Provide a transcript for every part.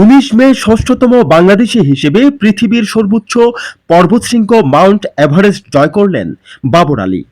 উনিশ মে ষষ্ঠতম বাংলাদেশি হিসেবে পৃথিবীর সর্বোচ্চ পর্বতশৃঙ্গ মাউন্ট এভারেস্ট জয় করলেন বাবর আলী।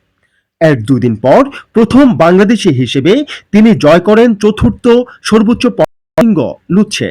এর দুদিন পর প্রথম বাংলাদেশি হিসেবে তিনি জয় করেন চতুর্থ সর্বোচ্চ পর্বতশৃঙ্গ লুচ্ছে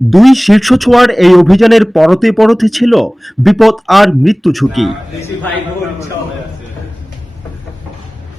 দুই শীর্ষ ছোঁয়ার এই অভিযানের পরতে পরতে ছিল বিপদ আর মৃত্যু ঝুঁকি।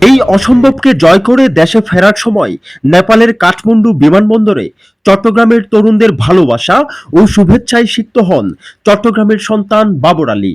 এই অসম্ভবকে জয় করে দেশে ফেরার সময় নেপালের কাঠমান্ডু বিমানবন্দরে চট্টগ্রামের তরুণদের ভালোবাসা ও শুভেচ্ছায় সিক্ত হন চট্টগ্রামের সন্তান বাবর আলী।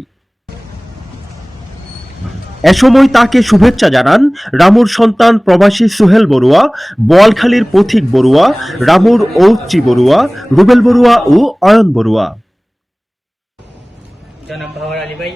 এ সময় তাকে শুভেচ্ছা জানান রামুর সন্তান প্রবাসী সুহেল বড়ুয়া, বোয়ালখালীর পথিক বড়ুয়া, রামুর ঔচি বড়ুয়া, রুবেল বড়ুয়া ও অয়ন বড়ুয়া। জনাব ভাই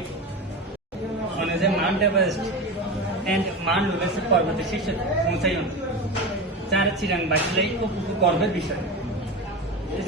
and Mount Everest পর্বতের শীর্ষে পৌঁছাইন যার চিরাংবাসীলাই খুব গর্বের বিষয়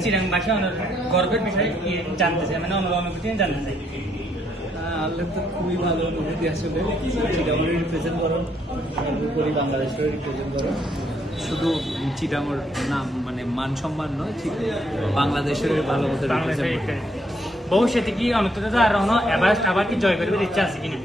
চিরাংবাসী অনেক গর্বের বিষয় কি জানতে চাই মানে অনেক অনুভূতি জানতে চাই আল্লাহ তো খুবই ভালো অনুভূতি আসলে চিটামোর রিপ্রেজেন্ট করো সর্বোপরি বাংলাদেশের রিপ্রেজেন্ট করো শুধু চিটামোর নাম মানে মান সম্মান নয় ঠিক? বাংলাদেশের ভালো মতো রিপ্রেজেন্ট ভবিষ্যতে কি অন্তত আর এভারেস্ট আবার কি জয় করবে ইচ্ছা আছে কিনা?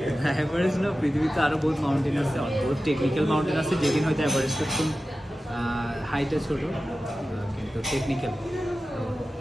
এভারেস্ট না পৃথিবীতে আরও বহুত মাউন্টেন আছে বহুত টেকনিক্যাল মাউন্টেন আছে যেদিন হয়তো এভারেস্ট খুব হাইটে ছোট কিন্তু টেকনিক্যাল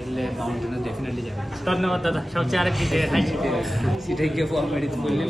এলে মাউন্টেনে ডেফিনেটলি যাবে। ধন্যবাদ দাদা সবচেয়ে আরেক দিকে করলে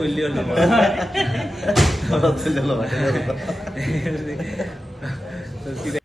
করলে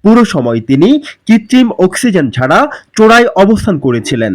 পুরো সময় তিনি কৃত্রিম অক্সিজেন ছাড়া চোরাই অবস্থান করেছিলেন।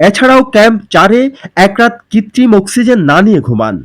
এছাড়াও ক্যাম্প চারে এক রাত কৃত্রিম অক্সিজেন না নিয়ে ঘুমান।